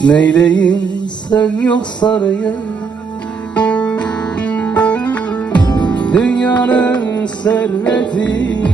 Neyleyim sen yoksan ya Dünyanın servetini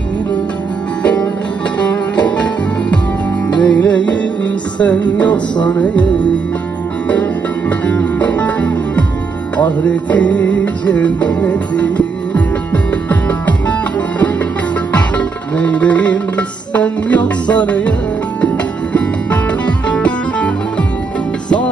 Neyleyim sen yoksan ya Ahireti cenneti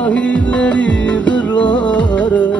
Sahilleri kırlara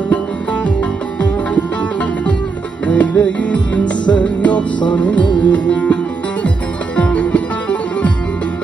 Neyleyim sen yoksan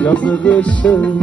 Yazı kışın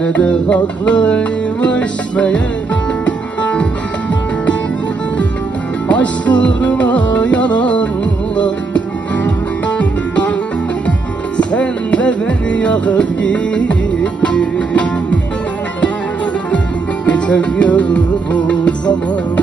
Ne de haklıymış meğer Aşk uğruna yananlar yakıp gittin Geçen yıl bu zaman.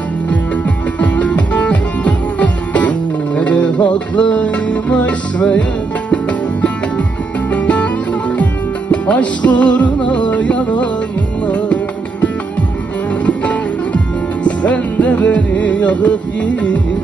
Ne de haklıymış meğer. Aşk uğruna yananlar Sen de beni yakıp gittin.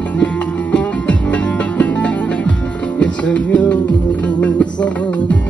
Geçen yıl bu zaman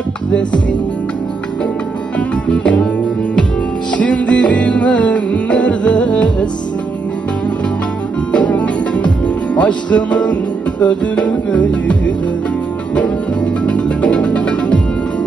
adresin Şimdi bilmem neredesin. Aşkımın ödülünü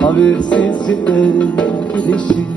Habersiz gidişin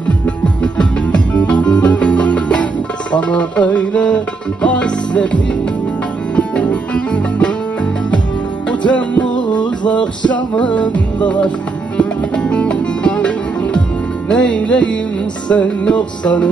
Sana öyle hasretim. Bu Temmuz akşamındalar Neyleyim sen yoksan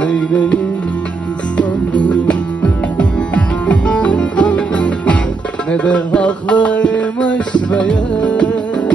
Neyleyim sandım Ne de haklıymış meğer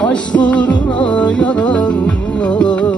Aşk uğruna yananlar.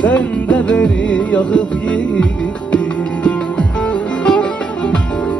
Sen de beni yakıp gittin.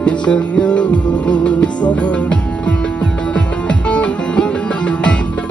Geçen yıl bu zaman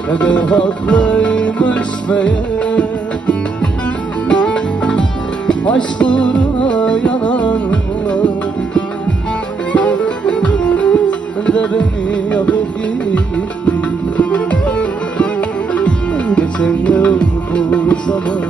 Ne de haklıymış meğer Aşk uğruna yananlar de beni yakıp gittin. Geçen yıl bu zaman.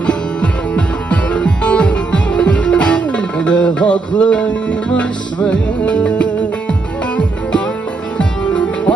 Ne de haklıymış meğer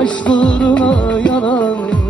Aşk uğruna yananlar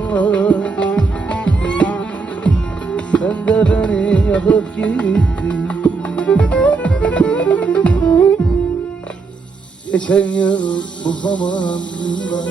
Geçen yıl bu zamanlar